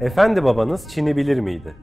Efendi babanız Çin'i bilir miydi?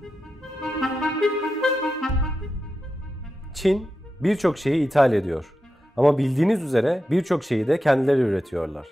Çin birçok şeyi ithal ediyor. Ama bildiğiniz üzere birçok şeyi de kendileri üretiyorlar.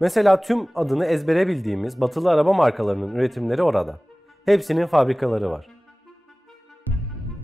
Mesela tüm adını ezbere bildiğimiz batılı araba markalarının üretimleri orada. Hepsinin fabrikaları var.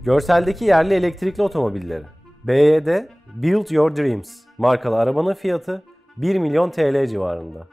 Görseldeki yerli elektrikli otomobilleri. BYD Build Your Dreams markalı arabanın fiyatı 1 milyon TL civarında.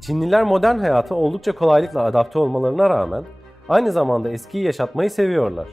Çinliler modern hayata oldukça kolaylıkla adapte olmalarına rağmen aynı zamanda eskiyi yaşatmayı seviyorlar.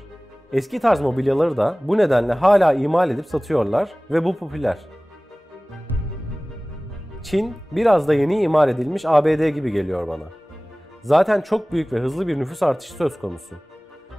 Eski tarz mobilyaları da bu nedenle hala imal edip satıyorlar ve bu popüler. Çin biraz da yeni imal edilmiş ABD gibi geliyor bana. Zaten çok büyük ve hızlı bir nüfus artışı söz konusu.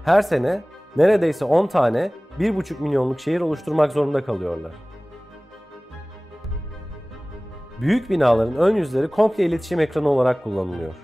Her sene neredeyse 10 tane 1,5 milyonluk şehir oluşturmak zorunda kalıyorlar. Büyük binaların ön yüzleri komple iletişim ekranı olarak kullanılıyor.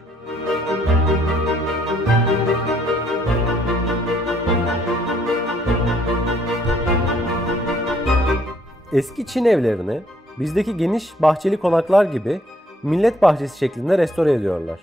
Eski Çin evlerini bizdeki geniş bahçeli konaklar gibi millet bahçesi şeklinde restore ediyorlar.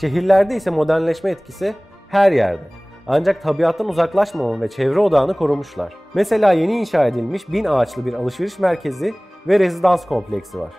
Şehirlerde ise modernleşme etkisi her yerde. Ancak tabiattan uzaklaşmama ve çevre odağını korumuşlar. Mesela yeni inşa edilmiş bin ağaçlı bir alışveriş merkezi ve rezidans kompleksi var.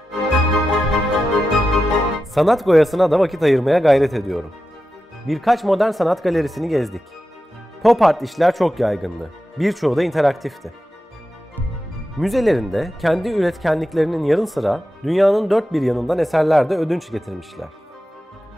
Sanat goyasına da vakit ayırmaya gayret ediyorum. Birkaç modern sanat galerisini gezdik. Pop art işler çok yaygındı. Birçoğu da interaktifti. Müzelerinde kendi üretkenliklerinin yanı sıra dünyanın dört bir yanından eserler de ödünç getirmişler.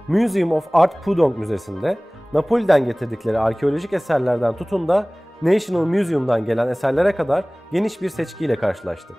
Museum of Art Pudong Müzesi'nde Napoli'den getirdikleri arkeolojik eserlerden tutun da National Museum'dan gelen eserlere kadar geniş bir seçkiyle karşılaştık.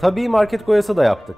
Tabii market goyası da yaptık.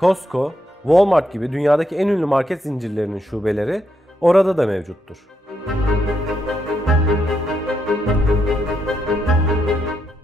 Costco, Walmart gibi dünyadaki en ünlü market zincirlerinin şubeleri orada da mevcuttur.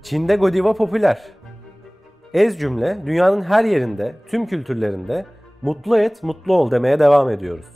Çin'de Godiva popüler. Ez cümle dünyanın her yerinde, tüm kültürlerinde Mutlu et, mutlu ol demeye devam ediyoruz.